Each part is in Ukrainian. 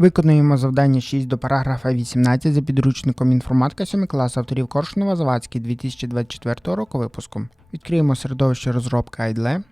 Виконуємо завдання 6 до параграфа 18 за підручником інформатика 7 клас авторів Коршунова Завадський 2024 року випуску. Відкриємо середовище розробки IDLE.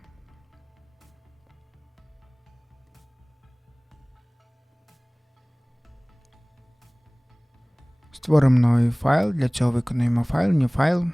Створимо новий файл. Для цього виконуємо файл, new файл.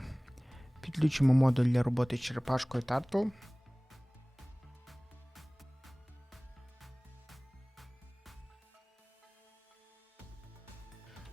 Підключимо модуль для роботи з черепашкою Turtle.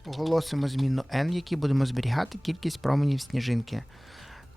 Оголосимо змінну n, в якій будемо зберігати кількість променів сніжинки.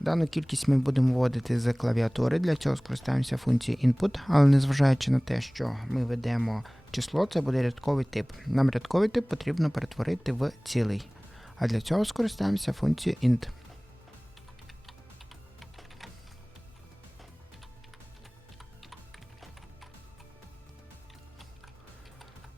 Дану кількість ми будемо вводити з клавіатури, для цього скористаємося функцією input, але незважаючи на те, що ми ведемо число, це буде рядковий тип. Нам рядковий тип потрібно перетворити в цілий. А для цього скористаємося функцією int.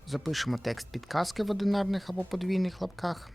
Запишемо текст підказки в одинарних або подвійних лапках.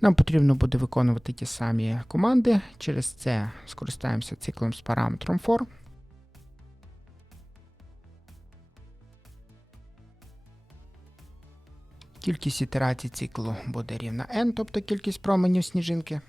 Нам потрібно буде виконувати ті самі команди. Через це скористаємося циклом з параметром for. Кількість ітерацій циклу буде рівна n, тобто кількість променів сніжинки.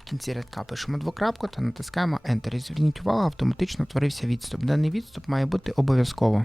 В кінці рядка пишемо двокрапку та натискаємо Enter. І зверніть увагу, автоматично утворився відступ. Даний відступ має бути обов'язково.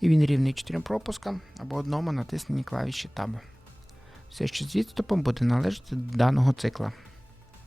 І він рівний 4 пропускам або одному натисненні клавіші Tab. Все, що з відступом буде належати до даного цикла.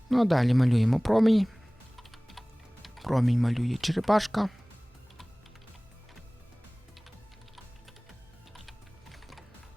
Ну а далі малюємо промінь. Промінь малює черепашка.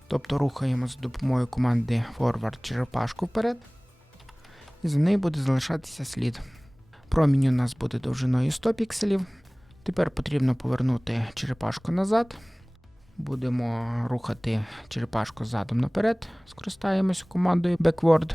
Тобто рухаємо за допомогою команди forward черепашку вперед. І за нею буде залишатися слід. Промінь у нас буде довжиною 100 пікселів. Тепер потрібно повернути черепашку назад. Будемо рухати черепашку задом наперед. Скористаємося командою backward.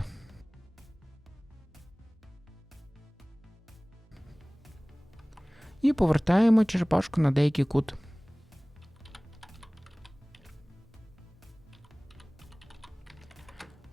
І повертаємо черепашку на деякий кут.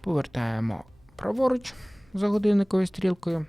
Повертаємо праворуч за годинниковою стрілкою.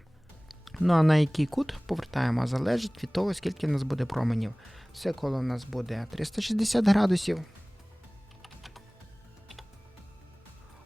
Ну а на який кут повертаємо залежить від того, скільки в нас буде променів. Все коло у нас буде 360 градусів.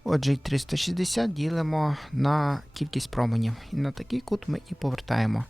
Отже, 360 ділимо на кількість променів. І на такий кут ми і повертаємо.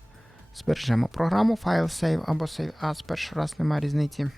Збережемо програму файл save або save as, перший раз немає різниці.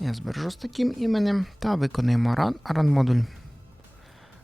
Я збережу з таким іменем та виконуємо run, run модуль.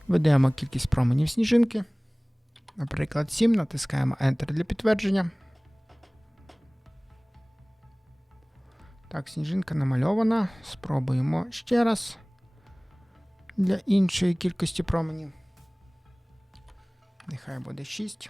Ведемо кількість променів сніжинки. Наприклад, 7, натискаємо Enter для підтвердження. Так, сніжинка намальована. Спробуємо ще раз для іншої кількості променів. Нехай буде 6.